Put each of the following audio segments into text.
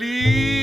believe.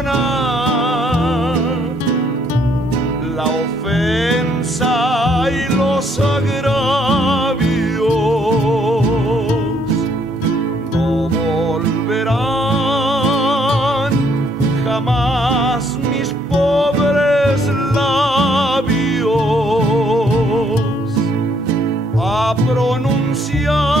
a pronunciar.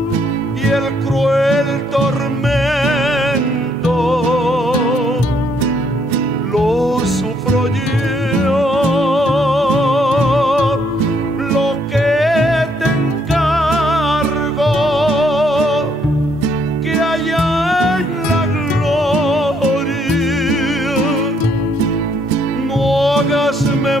hagas memoria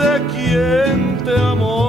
de quien te amó.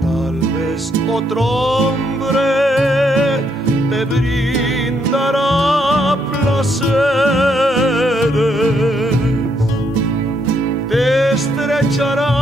Tal vez otro hombre te brindará placer te estrechará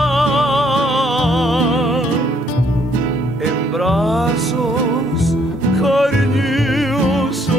en brazos cariñosos.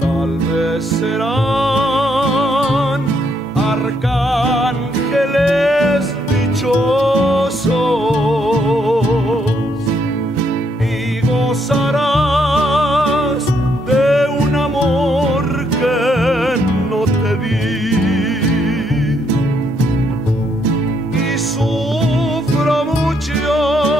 Tal vez será.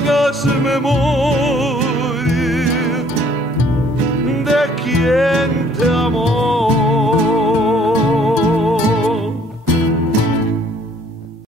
hagas memoria de quien te amó.